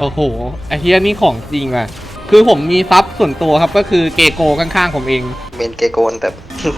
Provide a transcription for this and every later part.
โอ้โหไอเฮียนี่ของจริงว่ะ คือผมมีซับส่วนตัวครับก็คือเกโกข้างๆผมเอง เมนเกโกนแต่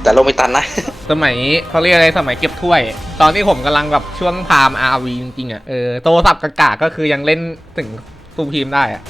แต่ลงไม่ตันนะ สมัยเขาเรียกอะไรสมัยเก็บถ้วย ตอนที่ผมกำลังแบบช่วงพาม RV จริงๆอะเออโตสับกากาก็คือยังเล่นถึงซูพีมได้อะ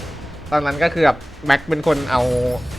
ตอนนั้นก็คือแบบแม็กเป็นคนเอา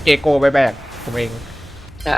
เกโกไปแบกผมเอง ใช่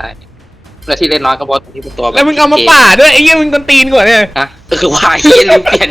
แล้วที่เล่นน้อยก็เพราะที่เป็นตัวบบแล้วมึงเอามาป่าด้วยไอ้เหี้ยมึงกันตีนกว่าเนี่ยนะก็คือว่าเฮียลืมเปลี่ยน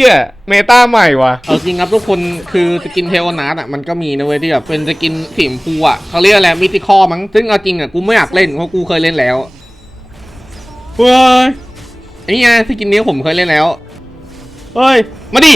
ท่าเฮียเมตาใหม่ว่ะเอาจริงครับทุกคนคือสกินเทลนาร์อะมันก็มีนะเว้ยที่แบบเป็นสกินสีชมพูอะเขาเรียกอะไรมิติคอมั้งซึ่งเอาจริงอะกูไม่อยากเล่นเพราะกูเคยเล่นแล้วเฮ้ยไอ้เหี้ยสกินนี้ผมเคยเล่นแล้วเฮ้ยมาดิ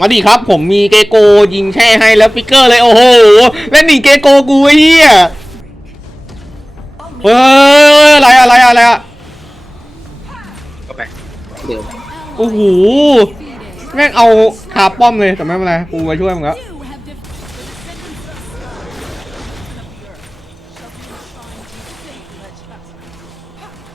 มาดิครับ ผมมีเกโกยิงแช่ให้แล้วปิกเกอร์เลยโอ้โหเล่นหนีเกโกกูไอ้เหี้ยเฮ้ยอะไรอะไรอะไรอะก็ไปเดี๋ยว โอ้โหแม่งเอาคาป้อมเลยแต่ไม่เป็นไรกูมาช่วยมึงแล้ว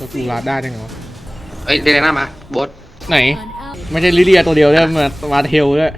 ก็กูลาดได้ได้ไงวะเอ้ยเดนหน้ามาบอสไหน ไม่ใช่ลิเลียตัวเดียวด้วยมามาเทลด้วย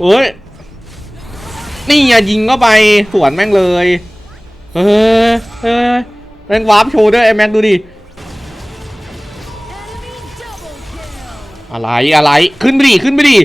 เฮ้ย นี่อย่ายิงเข้าไปสวนแม่งเลย เฮ้ยเฮ้ย แม่งวาร์ปโชว์ด้วยไอ้แม็กดูดิอะไรอะไรขึ้นไปดิขึ้นไปดิ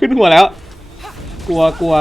ขึ้นหัวแล้ว กลัวกลัว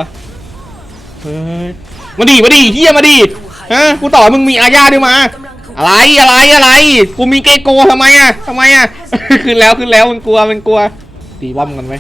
เฮ้ยมาดิมาดิเฮียมาดิฮะกูต่อมึงมีอาญาด้วยมา อะไรอะไรอะไรกูมีเกโกทำไมอะทำไมอะขึ้นแล้วขึ้นแล้วมันกลัวมันกลัวตีว่ำกันไหม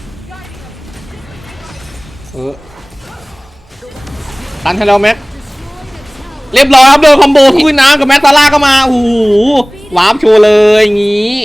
เออตันให้เราแม็ก เรียบร้อยครับโดนคอมโบทุกน้ำกับแม็กซาร่าก็มาโอ้โหวาร์ปโชว์เลยอย่างงี้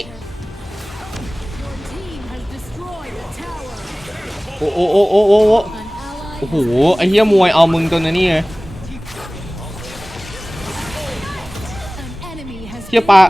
โอ้โอ้โอ้โอ้โอ้โอ้โหไอ้เหี้ยมวยเอามึงจนนะนี่ไงเหี้ยปลา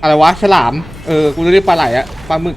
อะไรวะฉลาม เออกูเรียกปลาไหลอะปลาหมึก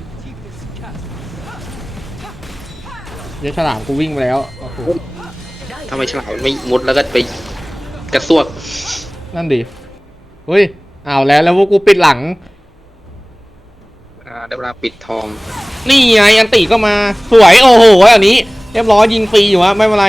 เดี๋ยวฉลามกูวิ่งไปแล้วโอ้โหทำไมฉลามไม่มุดแล้วก็ไป กระซวกนั่นดิเฮ้ยเอาแล้วแล้วพวกกูปิดหลัง อ่าได้เวลาปิดทอง นี่ไงอันติก็มา สวยโอ้โหอันนี้ เรียบร้อยยิงฟรีอยู่ฮะไม่เป็นไร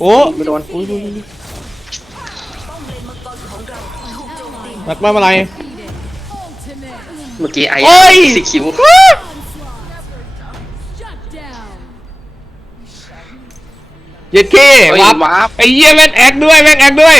โอ้ไม่โดนอุ๊ยอุ๊ยอุ๊ยไม่เป็นไร เมื่อกี้ไอ้โอ้ยสีคิว เย็ดเคเฮ้ยวับวาร์ปไอ้เหี้ยแม่งแอคด้วยแม่งแอคด้วย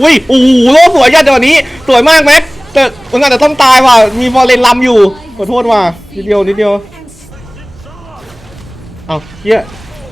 อุ้ยโอ้โหโลกสวยจัดเดี๋ยวนี้ สวยมากแม็กแต่มันอาจจะต้องตายว่ะ มีฟอร์เรนลำอยู่ ขอโทษว่ะ นิดเดียว นิดเดียว เอาเหี้ย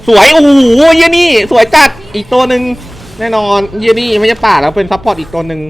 สวย โอ้โหเหี้ยนี่ สวยจัด อีกตัวหนึ่งแน่นอน เหี้ยนี่ไม่ใช่ป่าแล้วเป็นซัพพอร์ตอีกตัวหนึ่ง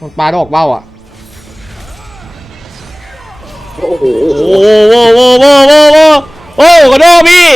มันปลาดอกเบ้าอะ โอ้โหโอ้โหโอ้โหโอ้โหโอ้โหโอ้โหกระโดดพี่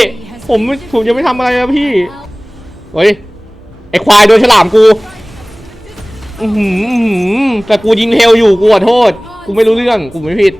ผมผมยังไม่ทำอะไรนะพี่เฮ้ยไอควายโดนฉลามกูอือหืออื้อหือแต่กูยิงเทลอยู่กูขอโทษ กูไม่รู้เรื่องกูไม่ผิด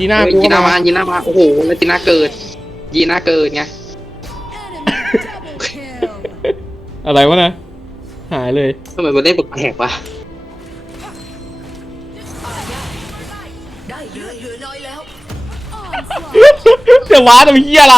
จีน่ากูยีน่ามายีน่ามาโอ้โหแล้วจีน่าเกิดยีน่าเกิดไงอะไรวะนะหายเลยทำไมมันเล่นแปลกๆวะ จะว้าทำเฮียอะไร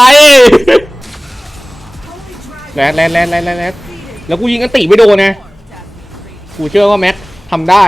แรดแรดแรดแรดแรดแรดแล้วกูยิงกันติไม่โดนนะ กูเชื่อว่าแม็กทำได้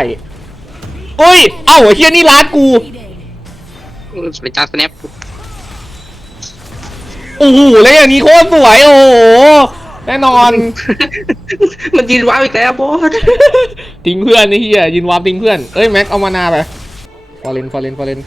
เอ้ย เอ้าไอ้เฮียนี่ร้านกูสเปจ้าสแนปโอ้โหแล้วอย่างนี้โคตรสวยโอ้โหแน่นอน มันยืนว้าวอีกแล้วบอสทิ้งเพื่อนนี่เฮียยืนวาร์ปทิ้งเพื่อน เอ้ยแม็กเอามานาไปฟอร์เรนฟอร์เรนฟอร์เรน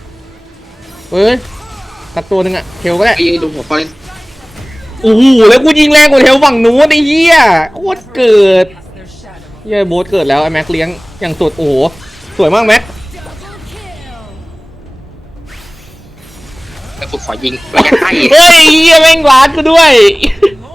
เอ้ยตัดตัวหนึ่งอะเทลก็ได้ไอ้ดูหัวฟอร์เรนโอ้โหแล้วกูยิงแรงกว่าเทลฝั่งนู้นไอ้เหี้ยโคตรเกิดเหี้ยโบ๊ทเกิดแล้วไอ้แม็กเลี้ยงอย่างสุดโอ้โหสวยมากแม็กแต่กูขอยิงระยะใกล้เฮ้ยไอ้เหี้ยแม่งร้านกูด้วย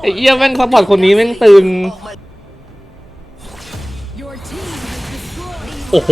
ไอ้เหี้ยแม่งซัพพอร์ตคนนี้แม่งตึงโอ้โห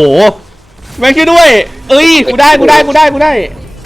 แม็กช่วยด้วย เอ้ยกูได้กูได้กูได้กูได้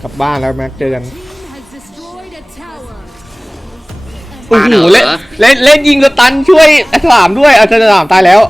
กลับบ้านแล้วแม็กเจอกันโอ้โหเล่นเล่นเล่นยิงสตันช่วยฉลามด้วยอาจารย์ฉลามตายแล้ว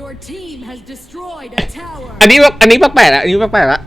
Your team has destroyed a tower. อันนี้อันนี้แปลกๆละอันนี้แปลกๆละ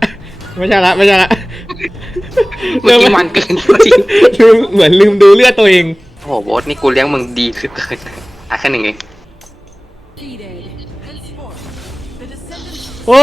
ไม่ใช่ละไม่ใช่ละเมื่อกี้มันเกินจริงลืมเหมือนลืมดูเลือดตัวเองโอ้โหโบสนี่กูเลี้ยงมึงดีสุดเกินอะแค่หนึ่งเอง Defeated. โอ้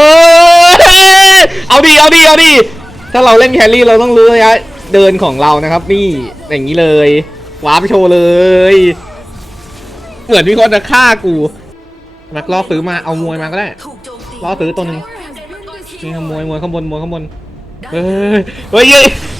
ยเอาดีเอาดีเอาดี ถ้าเราเล่นแครี่เราต้องรู้ระยะเดินของเรานะครับนี่อย่างนี้เลยวาร์ปโชว์เลย เหมือนมีคนจะฆ่ากูแม็กล่อซื้อมาเอามวยมาก็ได้ล่อซื้อตัวหนึ่ง Tower has been นี่ destroyed. ขโมยมวยข้างบนมวยข้างบนเฮ้ยเฮ้ยเย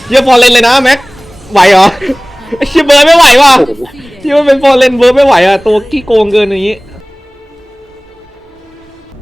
เหี้ยพอเล่นเลยนะแม็กไหวเหรอชี่ยเบิร์ดไม่ไหวว่ะ Defeated. ที่มันเป็นพอเล่นเบิร์ดไม่ไหวอะตัวขี้โกงเกินอย่างนี้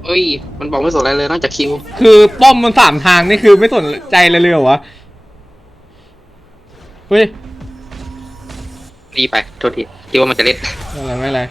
เอ้ย มันบอกไม่สนอะไรเลยนอกจากคิว คือป้อมมันสามทางนี่คือไม่สนใจเลยเลยเหรอวะเฮ้ยรีไป โทษทีคิดว่ามันจะเล่นไม่เป็นไรไม่เป็นไร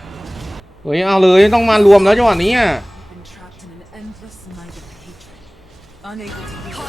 เฮ้ยเอาเลยต้องมารวมแล้วจังหวะนี้อะ been trapped in an endless night of hatred, unable to heal.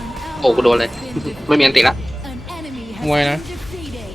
An โอ้กูโดนเลย ally has been ไม่มีอันติละ defeated. An enemy has Ngoài been nè. defeated.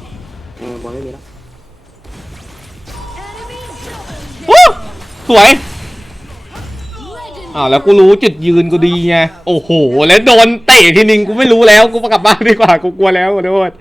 อืมบอลไม่มีแล้ว สวย legend. อ้าวแล้วกูรู้จุดยืนกูดีไงโอ้โห แล้วโดนเตะทีนึงกูไม่รู้แล้วกูกลับบ้านดีกว่ากูกลัวแล้วขอโทษ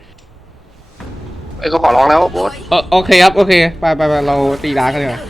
เอ้ยเขาขอร้องแล้วโบสเออโอเคครับโอเคไปไปไปเราตีดาร์กกันดีกว่า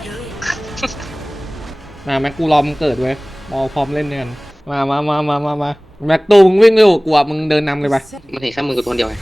มาแม็กกูรอมึงเกิดเว้ยรอพร้อมเล่นกันมามามามามามาแม็กตูมึงวิ่งเร็วกว่ามึงเดินนำเลยไปมันเห็นแค่มือกูตัวเดียวไง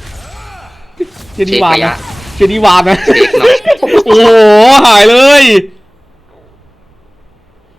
เจดีวานเช็คระนะยะเจดีวานนะเช็คหน่อยโอ้โหหายเลย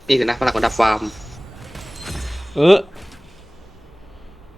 นี่คือนะพลังของดับฟาร์ม เออ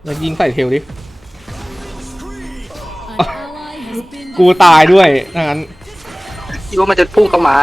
มายิงใส่เทลดิ An ally has been กูตายด้วยถ้างั้น คิดว่ามันจะพุ่งเข้ามา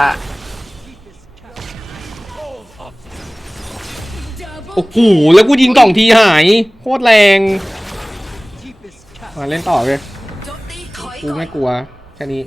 double โอ้โห แล้วกูยิงกล่องทีหาย โคตรแรง มาเล่นต่อเลย กูไม่กลัว แค่นี้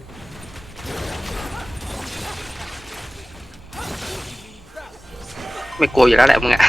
ไม่กลัวอยู่แล้วแหละมึงอะ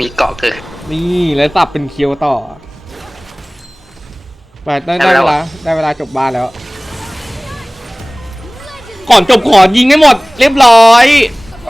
มีเกาะเกิด นี่แล้วสับเป็นเคียวต่อไปได้ได้ได้เวเวลา ลาได้เวลาจบบ้านแล้ว ก่อนจบขอยิงให้หมด เรียบร้อย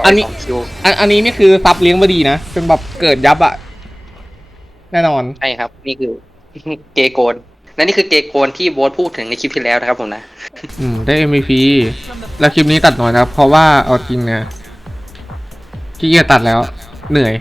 อันนี้สงคิวอันอันนี้นี่คือซับเลี้ยงมาดีนะจนแบบเกิดยับอะแน่นอน ใช่ครับ นี่คือ เกโกนและนี่คือเกโกนที่โบสพูดถึงในคลิปที่แล้วนะครับผมนะ อืม ได้ MVP แล้วคลิปนี้ตัดหน่อยนะครับ เพราะว่าเอาจริงเนี่ยขี้เกียจตัดแล้ว เหนื่อย